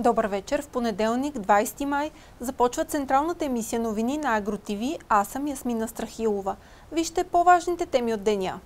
Добър вечер! В понеделник, 20 май, започва централната емисия новини на ТВ. Аз съм Ясмина Страхилова. Вижте по-важните теми от деня.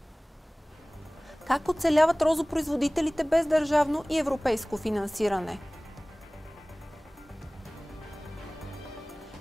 Как оцеляват розопроизводителите без държавно и европейско финансиране?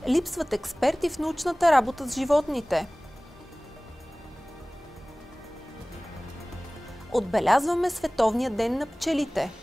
Липсват експерти в научната работа с животните. Отбелязваме Световния ден на пчелите –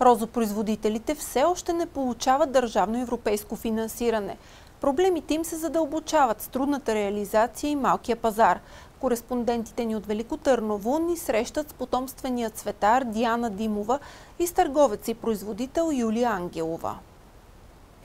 Розопроизводителите все още не получават държавно европейско финансиране. Проблемите им се задълбочават с трудната реализация и малкия пазар. Кореспондентите ни от Велико Търново ни срещат с потомствения цветар Диана Димова и с търговец и производител Юлия Ангелова.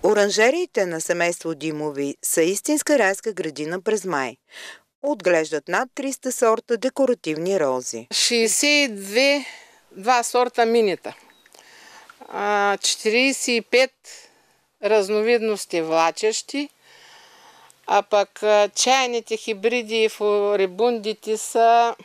Оранжериите на семейство Димови са истинска райска градина през май. Отглеждат над 300 сорта декоративни рози. 62 два сорта минита. 45 разновидности влачещи, а пък чайните хибриди и флорибундите са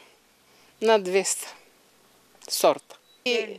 на 200 сорта. И,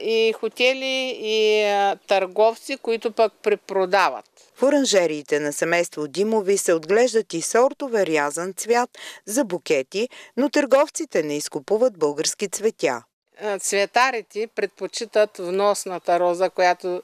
и хотели, и търговци, които пък препродават. В оранжериите на семейство Димови се отглеждат и сортове рязан цвят за букети, но търговците не изкупуват български цветя цветарите предпочитат вносната роза, която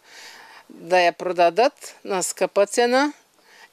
да я продадат на скъпа цена,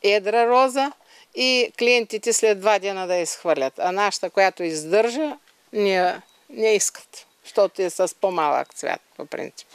едра роза и клиентите след два дена да я изхвърлят. А нашата, която издържа, не, не искат, защото е с по-малък цвят, по принцип.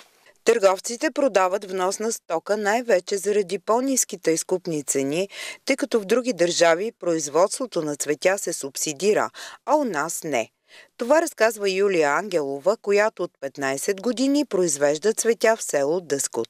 Търговците продават вносна стока най-вече заради по-низките изкупни цени, тъй като в други държави производството на цветя се субсидира, а у нас не. Това разказва Юлия Ангелова, която от 15 години произвежда цветя в село Дъскот.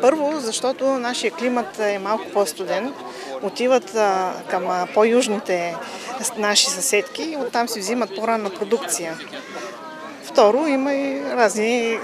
Първо, защото нашия климат е малко по-студен. Отиват към по-южните наши съседки и оттам си взимат по-ранна продукция. Второ, има и разни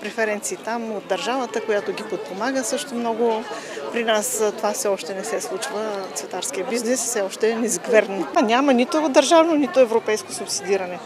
преференции там от държавата, която ги подпомага също много. При нас това все още не се случва. Цветарския бизнес все още е низгверен. Няма нито държавно, нито европейско субсидиране.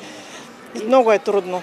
Много е трудно.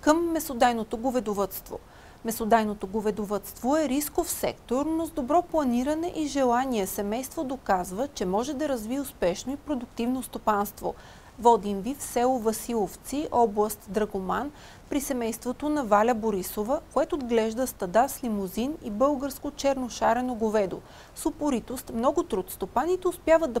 Към месодайното говедовътство. Месодайното говедовътство е рисков сектор, но с добро планиране и желание семейство доказва, че може да развие успешно и продуктивно стопанство – Водим ви в село Василовци, област Драгоман, при семейството на Валя Борисова, което отглежда стада с лимузин и българско черно-шарено говедо. С упоритост, много труд стопаните успяват да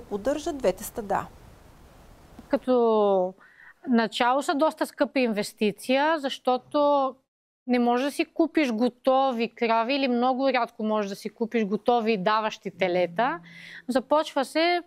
поддържат двете стада. Като начало са доста скъпа инвестиция, защото не можеш да си купиш готови крави или много рядко можеш да си купиш готови даващи телета. Започва се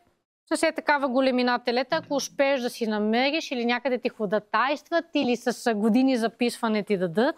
с е такава големина телета, ако успееш да си намериш или някъде ти ходатайстват или с години записване ти дадат,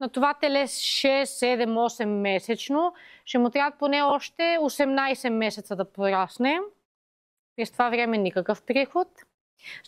на това теле 6, 7, 8 месечно ще му трябва поне още 18 месеца да порасне. През това време никакъв приход.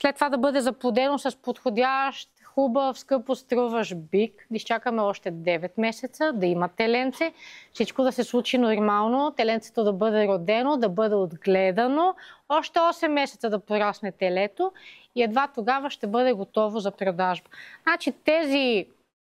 След това да бъде заплодено с подходящ хубав, скъпо струваш бик, изчакаме още 9 месеца, да има теленце, всичко да се случи нормално, теленцето да бъде родено, да бъде отгледано, още 8 месеца да порасне телето и едва тогава ще бъде готово за продажба. Значи тези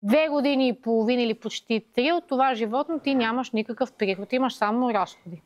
две години и половина или почти три от това животно ти нямаш никакъв приход, имаш само разходи.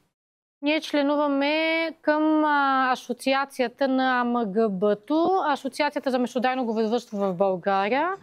Ние членуваме към Асоциацията на МГБ-то, Асоциацията за месодайно говедовътство в България.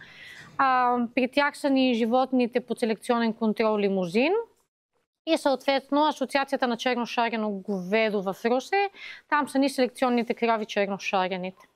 А, при тях са ни животните по селекционен контрол лимузин и съответно Асоциацията на черношарено говедо в Русе. Там са ни селекционните крави черношарените.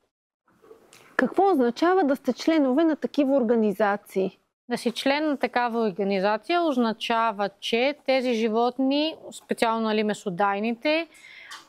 Какво означава да сте членове на такива организации? Да си член на такава организация означава, че тези животни, специално нали, месодайните,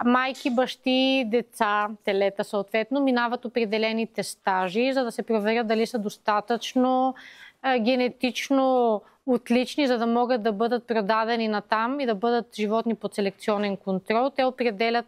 майки, бащи, деца, телета съответно, минават определените стажи, за да се проверят дали са достатъчно а, генетично отлични, за да могат да бъдат продадени на там и да бъдат животни под селекционен контрол. Те определят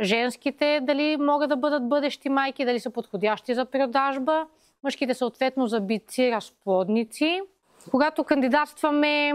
женските дали могат да бъдат бъдещи майки, дали са подходящи за продажба мъжките съответно за бици разплодници. Когато кандидатстваме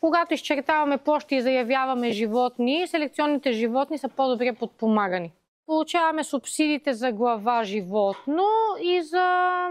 когато изчертаваме площи и заявяваме животни, селекционните животни са по-добре подпомагани. Получаваме субсидиите за глава животно и за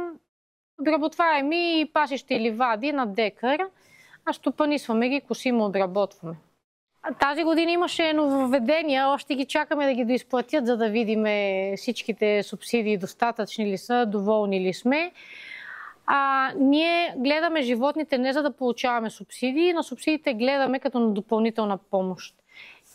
обработваеми пасище или вади на декар, а стопанисваме ги, косимо обработваме. Тази година имаше нововведения, още ги чакаме да ги доизплатят, за да видим всичките субсидии достатъчни ли са, доволни ли сме. А, ние гледаме животните не за да получаваме субсидии, на субсидиите гледаме като на допълнителна помощ.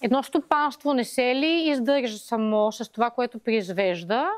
Едно стопанство не се ли издържа само с това, което произвежда,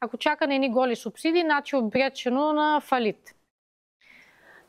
ако чака на едни голи субсидии, значи обречено на фалит.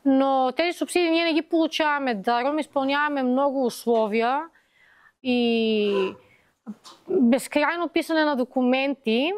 Но тези субсидии ние не ги получаваме даром, изпълняваме много условия и безкрайно писане на документи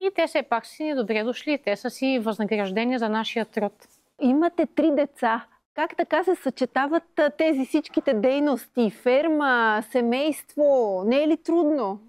и те все пак си ни добре дошли. Те са си възнаграждения за нашия труд. Имате три деца. Как така се съчетават тези всичките дейности? Ферма, семейство? Не е ли трудно?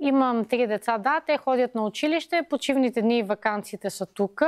Имам три деца, да, те ходят на училище, почивните дни и вакансиите са тук.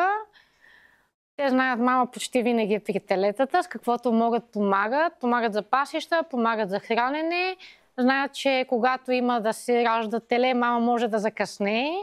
Те знаят, мама почти винаги е при телетата, с каквото могат помагат. Помагат за пасища, помагат за хранене. Знаят, че когато има да се ражда теле, мама може да закъсне.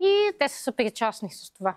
И те са съпричастни с това.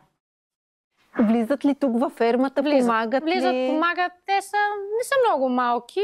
Влизат ли тук във фермата? Влизат, помагат влизат, ли? помагат. Те са, не са много малки,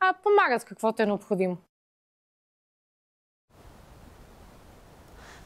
а помагат с каквото е необходимо.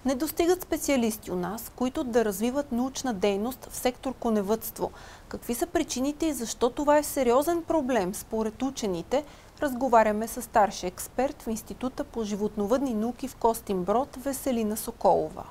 Не достигат специалисти у нас, които да развиват научна дейност в сектор коневътство. Какви са причините и защо това е сериозен проблем според учените? Разговаряме с старши експерт в Института по животновъдни науки в Костинброд Веселина Соколова.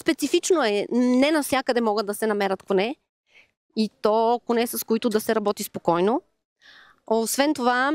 Специфично е. Не навсякъде могат да се намерят коне. И то коне, с които да се работи спокойно. Освен това,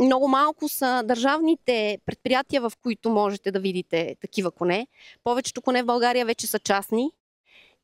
много малко са държавните предприятия, в които можете да видите такива коне. Повечето коне в България вече са частни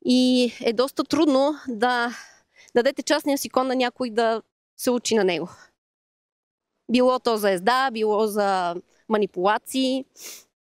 и е доста трудно да дадете частния си кон на някой да се учи на него. Било то за езда, било за манипулации.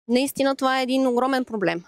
Наистина това е един огромен проблем.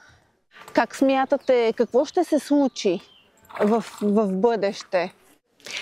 Как смятате, какво ще се случи в, в бъдеще?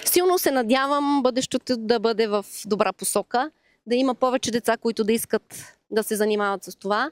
Силно се надявам бъдещето да бъде в добра посока, да има повече деца, които да искат да се занимават с това.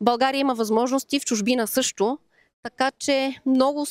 България има възможности, в чужбина също, така че много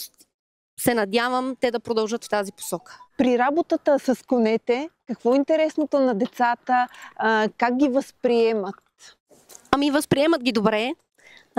се надявам те да продължат в тази посока. При работата с конете, какво е интересното на децата? как ги възприемат? Ами възприемат ги добре.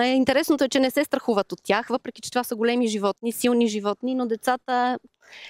Интересното е, че не се страхуват от тях, въпреки че това са големи животни, силни животни, но децата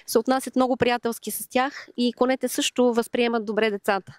се отнасят много приятелски с тях и конете също възприемат добре децата.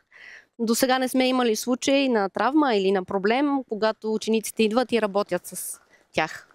До сега не сме имали случаи на травма или на проблем, когато учениците идват и работят с тях.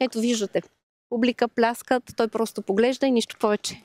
Ето виждате, публика пляскат, той просто поглежда и нищо повече.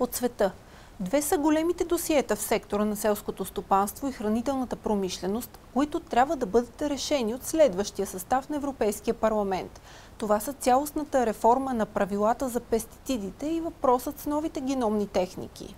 От света. Две са големите досиета в сектора на селското стопанство и хранителната промишленост, които трябва да бъдат решени от следващия състав на Европейския парламент. Това са цялостната реформа на правилата за пестицидите и въпросът с новите геномни техники.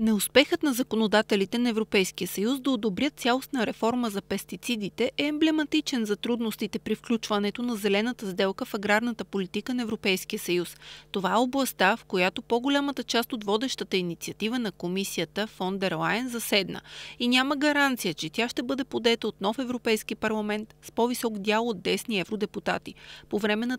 Неуспехът на законодателите на Европейския съюз да одобрят цялостна реформа за пестицидите е емблематичен за трудностите при включването на зелената сделка в аграрната политика на Европейския съюз. Това е областта, в която по-голямата част от водещата инициатива на комисията фон дер Лайен заседна и няма гаранция, че тя ще бъде подета от нов Европейски парламент с по-висок дял от десни евродепутати. По време на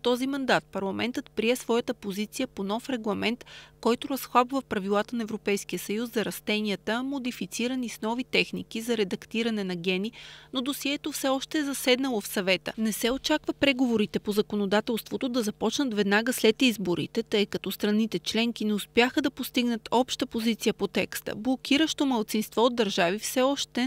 този мандат парламентът прие своята позиция по нов регламент, който разхлабва правилата на Европейския съюз за растенията, модифицирани с нови техники за редактиране на гени, но досието все още е заседнало в съвета. Не се очаква преговорите по законодателството да започнат веднага след изборите, тъй като страните членки не успяха да постигнат обща позиция по текста. Блокиращо малцинство от държави все още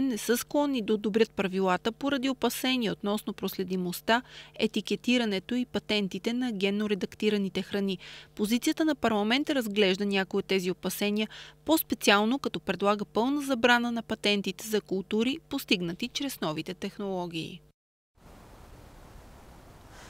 не са склонни да одобрят правилата поради опасения относно проследимостта, етикетирането и патентите на генно редактираните храни. Позицията на парламента разглежда някои от тези опасения, по-специално като предлага пълна забрана на патентите за култури, постигнати чрез новите технологии.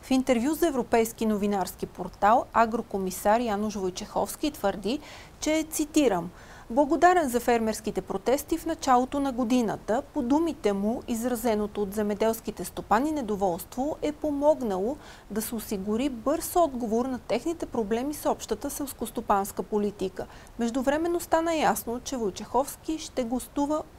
В интервю за Европейски новинарски портал агрокомисар Януш Войчеховски твърди, че, цитирам, Благодарен за фермерските протести в началото на годината, по думите му, изразеното от земеделските стопани недоволство е помогнало да се осигури бърз отговор на техните проблеми с общата селскостопанска политика. Междувременно стана ясно, че Войчеховски ще гостува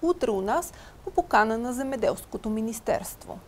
утре у нас по покана на Земеделското министерство.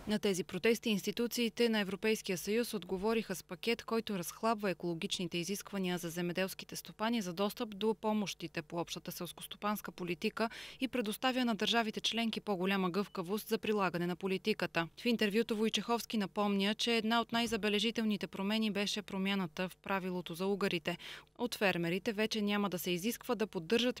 На тези протести институциите на Европейския съюз отговориха с пакет, който разхлабва екологичните изисквания за земеделските стопани за достъп до помощите по общата селскостопанска политика и предоставя на държавите членки по-голяма гъвкавост за прилагане на политиката. В интервюто Войчеховски напомня, че една от най-забележителните промени беше промяната в правилото за угарите. От фермерите вече няма да се изисква да поддържат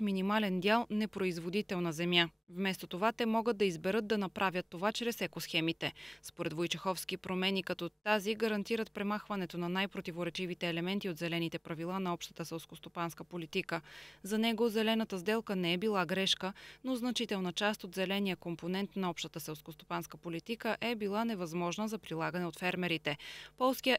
минимален дял непроизводителна земя. Вместо това те могат да изберат да направят това чрез екосхемите. Според Войчеховски промени като тази гарантират премахването на най-противоречивите елементи от зелените правила на общата селскостопанска политика. За него зелената сделка не е била грешка, но значителна част от зеления компонент на общата селскостопанска политика е била невъзможна за прилагане от фермерите. Полския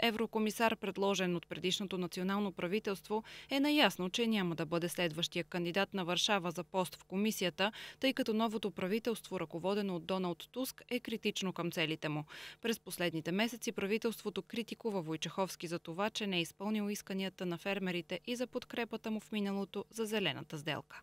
еврокомисар, предложен от предишното национално правителство, е наясно, че няма да бъде следващия кандидат на Варшава за пост в комисията, тъй като новото правителство, ръководено от Доналд Туск, е критично към целите му. През последните месеци правителството критикува Войчеховски за това, че не е изпълнил исканията на фермерите и за подкрепата му в миналото за зелената сделка.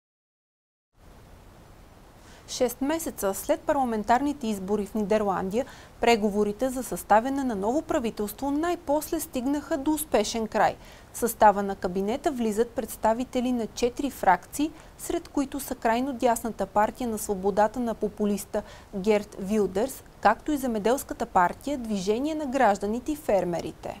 Шест месеца след парламентарните избори в Нидерландия, преговорите за съставяне на ново правителство най-после стигнаха до успешен край. В състава на кабинета влизат представители на четири фракции, сред които са крайно дясната партия на свободата на популиста Герт Вилдерс, както и земеделската партия Движение на гражданите и фермерите.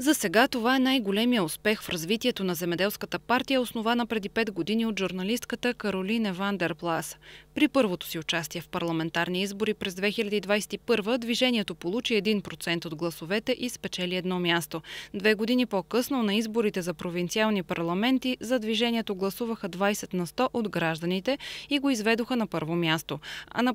За сега това е най-големия успех в развитието на земеделската партия, основана преди 5 години от журналистката Каролине Вандерплас. При първото си участие в парламентарни избори през 2021 движението получи 1% от гласовете и спечели едно място. Две години по-късно на изборите за провинциални парламенти за движението гласуваха 20 на 100 от гражданите и го изведоха на първо място. А на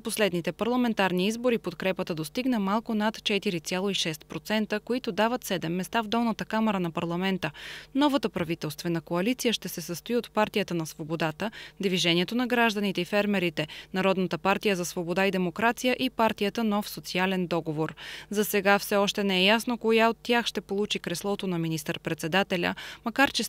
последните парламентарни избори подкрепата достигна малко над 4,6%, които дават 7 места в долната камера на парламента. Новата правителствена коалиция ще се състои от партията на свободата, Движението на гражданите и фермерите, Народната партия за свобода и демокрация и партията Нов социален договор. За сега все още не е ясно коя от тях ще получи креслото на министър-председателя, макар че с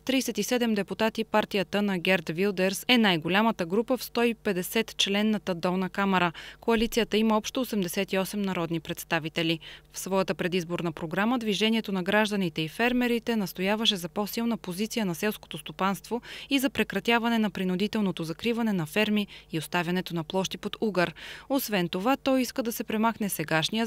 37 депутати партията на Герд Вилдерс е най-голямата група в 150 членната долна камера. Коалицията има общо 88 народни представители. В своята предизборна програма Движението на гражданите и фермерите настояваше за по-силна позиция на селското стопанство и за прекратяване на принудителното закриване на ферми и оставянето на площи под угар. Освен това, той иска да се премахне сегашния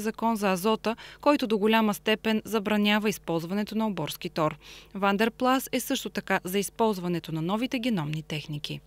закон за азота, който до голяма степен забранява използването на оборски тор. Вандерплас е също така за използването на новите геномни техники.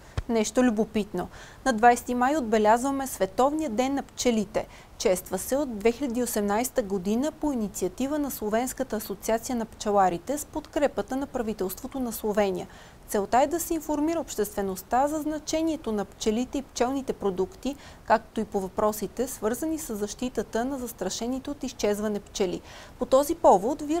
Нещо любопитно. На 20 май отбелязваме Световния ден на пчелите. Чества се от 2018 година по инициатива на Словенската асоциация на пчеларите с подкрепата на правителството на Словения. Целта е да се информира обществеността за значението на пчелите и пчелните продукти, както и по въпросите, свързани с защитата на застрашените от изчезване пчели. По този повод ви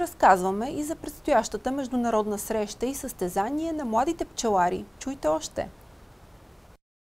разказваме и за предстоящата международна среща и състезание на младите пчелари. Чуйте още!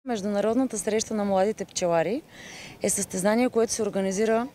Международната среща на младите пчелари е състезание, което се организира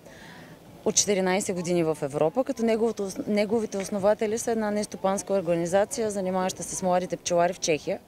от 14 години в Европа, като неговото, неговите основатели са една нестопанска организация, занимаваща се с младите пчелари в Чехия.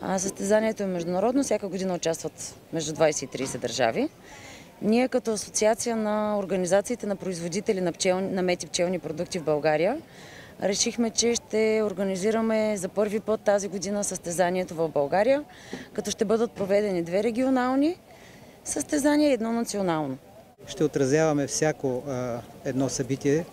А, състезанието е международно, всяка година участват между 20 и 30 държави. Ние като асоциация на организациите на производители на, пчел, на мети пчелни продукти в България решихме, че ще организираме за първи път тази година състезанието в България, като ще бъдат проведени две регионални състезания и едно национално. Ще отразяваме всяко а, едно събитие,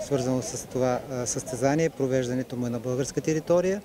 свързано с това а, състезание, провеждането му е на българска територия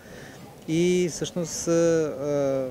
и всъщност а,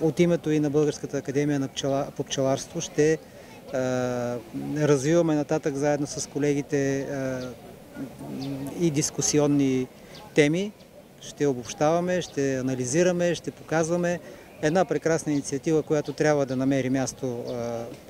от името и на Българската академия на пчела, по пчеларство ще развиваме нататък заедно с колегите и дискусионни теми. Ще обобщаваме, ще анализираме, ще показваме една прекрасна инициатива, която трябва да намери място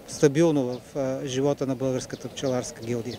стабилно в живота на българската пчеларска гилдия.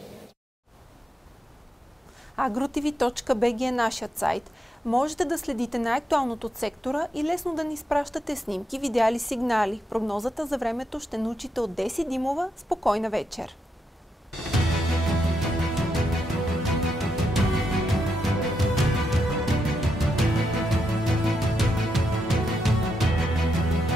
agrotv.bg е нашият сайт. Можете да следите най-актуалното от сектора и лесно да ни спращате снимки, видеали, сигнали. Прогнозата за времето ще научите от Деси Димова. Спокойна вечер!